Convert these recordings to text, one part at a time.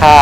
ถ้า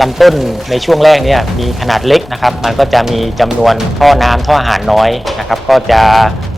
ลำต้นในช่วงแรกเนี่ยมีขนาดเล็กนะครับ มันก็จะมีจำนวนท่อน้ำท่ออาหารน้อยนะครับ ก็จะ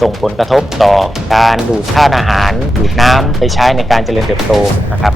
ส่งผลกระทบต่อการดูดธาตุอาหาร ดูดน้ำไปใช้ในการเจริญเติบโตนะครับ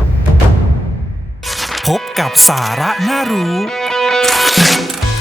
พบกับสาระน่ารู้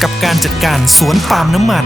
กับการจัดการสวนปาล์มน้ำมัน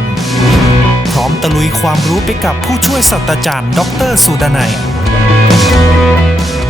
พร้อมตะลุยความรู้ไปกับผู้ช่วยศาสตราจารย์ดอกเตอรสุดานัย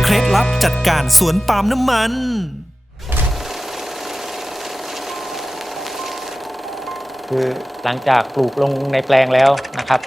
เคล็ดลับจัดการสวนปาล์มน้ำมัน คือหลังจากปลูกลงในแปลงแล้วนะครับ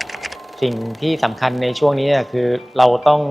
สิ่งที่สำคัญในช่วงนี้คือเราต้อง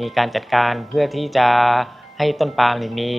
มีการจัดการเพื่อที่จะให้ต้นปาล์มมี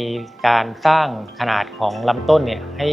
การสร้างขนาดของลำต้นเนี่ยให้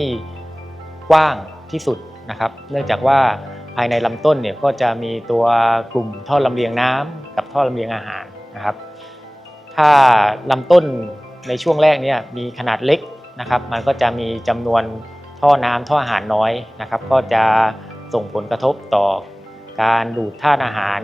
กว้างที่สุดนะครับ เนื่องจากว่าภายในลำต้นเนี่ยก็จะมีตัวกลุ่มท่อลำเลียงน้ำกับท่อลำเลียงอาหารนะครับ ถ้าลำต้นในช่วงแรกเนี่ยมีขนาดเล็กนะครับ มันก็จะมีจำนวน ท่อน้ำท่ออาหารน้อยนะครับ ก็จะส่งผลกระทบต่อการดูดธาตุอาหาร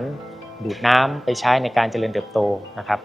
ดูดน้ำไปใช้ในการเจริญเติบโตนะครับ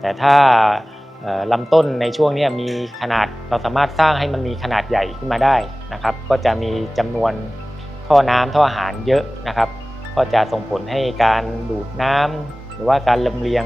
แต่ถ้าเอ่อลำต้นในช่วงเนี้ยมีขนาดเราสามารถสร้างให้มันมีขนาดใหญ่ขึ้นมาได้นะครับ ก็จะมีจำนวนท่อน้ำท่ออาหารเยอะนะครับ ก็จะส่งผลให้การดูดน้ำหรือว่าการลำเลียง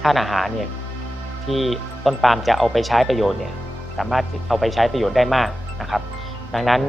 ธาตุอาหารเนี่ยที่ต้นปาล์มจะเอาไปใช้ประโยชน์เนี่ยสามารถเอาไปใช้ประโยชน์ได้มากนะครับ ดังนั้น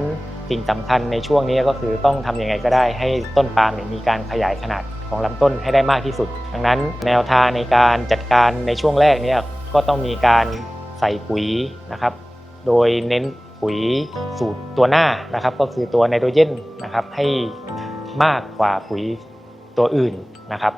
สิ่งสำคัญในช่วงนี้ก็คือต้องทำยังไงก็ได้ให้ต้นปาล์มมีการขยายขนาดของลำต้นให้ได้มากที่สุด ดังนั้นแนวทางในการจัดการในช่วงแรกเนี่ยก็ต้องมีการใส่ปุ๋ยนะครับ โดยเน้นปุ๋ยสูตรตัวหน้านะครับ ก็คือตัวไนโตรเจนนะครับให้มากกว่าปุ๋ยตัวอื่นนะครับ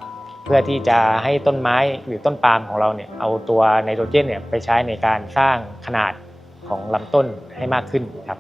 เพื่อที่จะให้ต้นไม้หรือต้นปาล์มของเราเนี่ยเอาตัวไนโตรเจนเนี่ยไปใช้ในการสร้างขนาดของลำต้นให้มากขึ้นครับ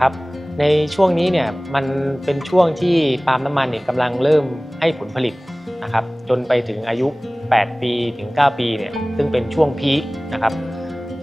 ครับในช่วงนี้เนี่ยมันเป็นช่วงที่ปาล์มน้ำมันเนี่ยกำลังเริ่มให้ผลผลิตนะครับจนไปถึงอายุ 8 ปีถึง 9 ปีเนี่ยซึ่งเป็นช่วงพีคนะครับ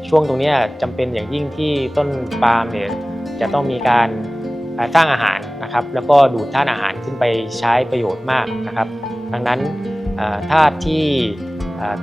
ช่วงตรงนี้จำเป็นอย่างยิ่งที่ต้นปาล์มเนี่ยจะต้องมีการสร้างอาหารนะครับแล้วก็ดูดธาตุอาหารขึ้นไปใช้ประโยชน์มากนะครับดังนั้นธาตุที่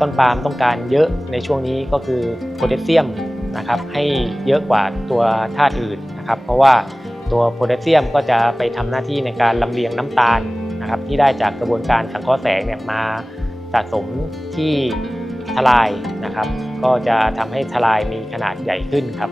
ต้นปาล์มต้องการเยอะในช่วงนี้ก็คือโพแทสเซียม นะครับให้เยอะกว่าตัวธาตุอื่นนะครับ เพราะว่าตัวโพแทสเซียมก็จะไปทำหน้าที่ในการลำเลียงน้ำตาลนะครับ ที่ได้จากกระบวนการสังเคราะห์แสงเนี่ยมาสะสมที่ทลายนะครับ ก็จะทำให้ทลายมีขนาดใหญ่ขึ้นครับ